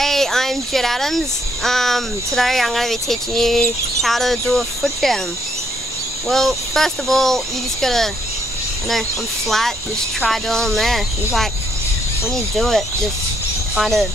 Hey, I'm Jed Adams. Um, today I'm going to be teaching you how to do a foot jam. Well, first of all, you just gotta, you know, on flat, just try doing there. It's like, when you do it, just kind of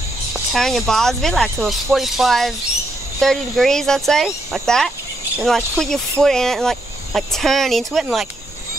turn your bars a bit, like to a 45, 30 degrees, I'd say, like that. And like put your foot in it and like, like turn into it and like,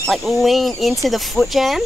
like lean into the foot jam.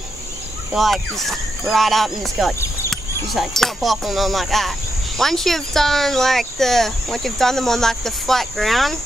like just right up and just go like, just like jump off and on like that. Once you've done like the, once you've done them on like the flat ground,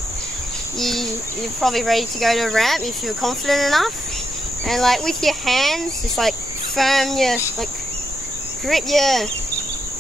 you, you're probably ready to go to a ramp if you're confident enough. And like with your hands, just like firm your, like grip your,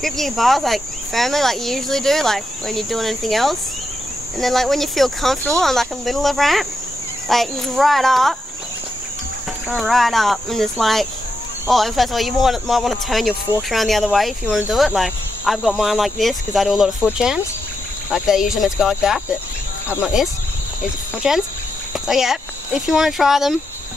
grip your bars like firmly like you usually do, like when you're doing anything else. And then like when you feel comfortable on like a little ramp, like just right up, right up and just like, oh, first of all, you want, might want to turn your forks around the other way if you want to do it. Like I've got mine like this because I do a lot of foot jams. Like they usually meant to go like that, but I have like this. Here's foot jams. So yeah, if you want to try them,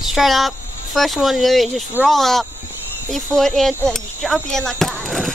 straight up, first you want to do is just roll up, your foot in, and then just jump in like that.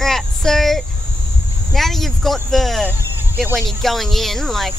Alright, so now that you've got the bit when you're going in, like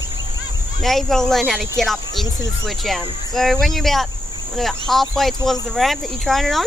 now you've got to learn how to get up into the foot jam. So when you're about about halfway towards the ramp that you're trying it on,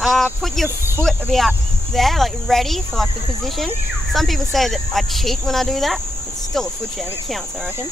uh, put your foot about there, like ready for like the position. Some people say that I cheat when I do that. It's still a foot jam, it counts, I reckon.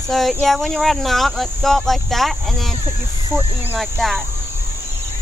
So yeah, when you're riding up, like go up like that, and then put your foot in like that,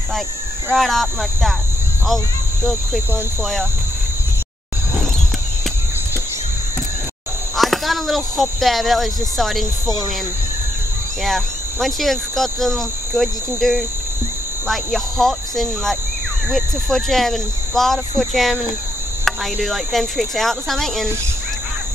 like right up like that. I'll do a quick one for you. I've done a little hop there, but that was just so I didn't fall in. Yeah once you've got them good, you can do like your hops and like whip to foot jam and bar to foot jam and like can do like them tricks out or something and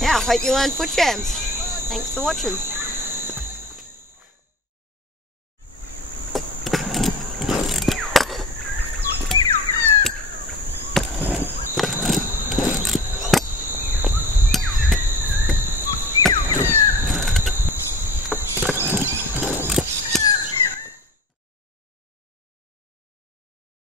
yeah, I hope you learn foot jams. Thanks for watching.